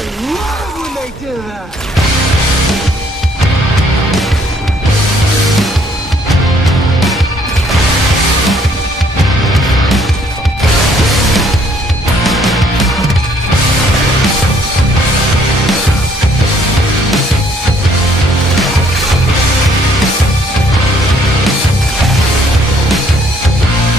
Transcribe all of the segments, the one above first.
I love when they do that!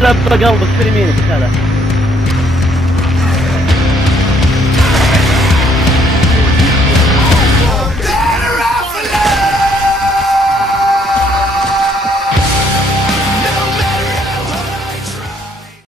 Ko'plab turgan biz переменник chiqadi